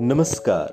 नमस्कार।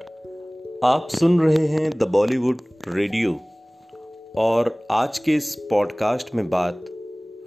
आप सुन रहे हैं द बॉलीवुड रेडियो और आज के इस पॉडकास्ट में बात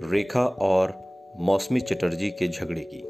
रेखा और मौसमी चटर्जी के झगड़े की।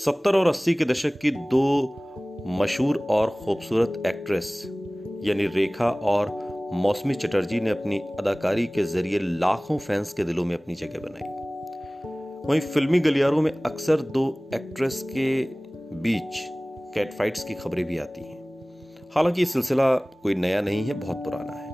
सत्तर और अस्सी के दशक की दो मशहूर और खूबसूरत एक्ट्रेस यानी रेखा और मौसमी चटर्जी ने अपनी अदाकारी के ज़रिए लाखों फैंस के दिलों में अपनी जगह बनाई। वहीं फिल्मी गलियारों में अक्सर दो एक्ट्रेस के बीच कैट फाइट्स की खबरें भी आती हैं। हालाँकि ये सिलसिला कोई नया नहीं है, बहुत पुराना है।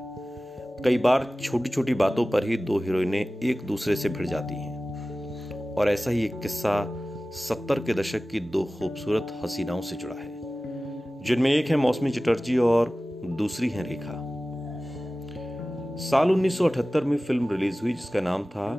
कई बार छोटी छोटी बातों पर ही दो हीरोइनें एक दूसरे से भिड़ जाती हैं। और ऐसा ही एक किस्सा सत्तर के दशक की दो खूबसूरत हसीनाओं से जुड़ा है, जिनमें एक है मौसमी चटर्जी और दूसरी है रेखा। साल 1978 में फ़िल्म रिलीज़ हुई, जिसका नाम था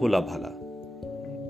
भोला भाला।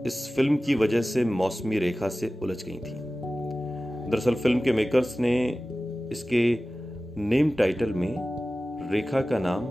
इस फ़िल्म की वजह से मौसमी रेखा से उलझ गई थी। दरअसल फ़िल्म के मेकर्स ने इसके नेम टाइटल में रेखा का नाम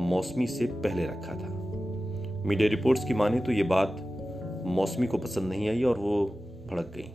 मौसमी से पहले रखा था। मीडिया रिपोर्ट्स की माने तो ये बात मौसमी को पसंद नहीं आई और वो भड़क गई।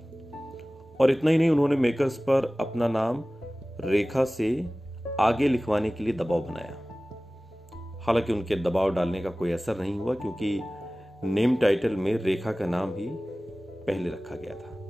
और इतना ही नहीं, उन्होंने मेकर्स पर अपना नाम रेखा से आगे लिखवाने के लिए दबाव बनाया। हालाँकि उनके दबाव डालने का कोई असर नहीं हुआ, क्योंकि नेम टाइटल में रेखा का नाम ही पहले रखा गया था।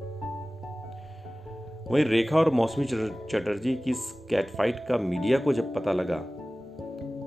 वहीं रेखा और मौसमी चटर्जी की कैट फाइट का मीडिया को जब पता लगा,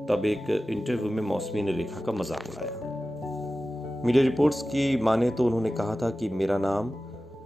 तब एक इंटरव्यू में मौसमी ने रेखा का मज़ाक उड़ाया। मीडिया रिपोर्ट्स की माने तो उन्होंने कहा था कि मेरा नाम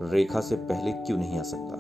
रेखा से पहले क्यों नहीं आ सकता?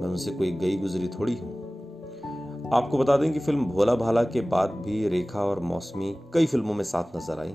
मैं उनसे कोई गई गुजरी थोड़ी हूँ। आपको बता दें कि फ़िल्म भोला भाला के बाद भी रेखा और मौसमी कई फ़िल्मों में साथ नज़र आई,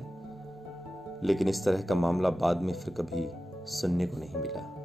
लेकिन इस तरह का मामला बाद में फिर कभी सुनने को नहीं मिला।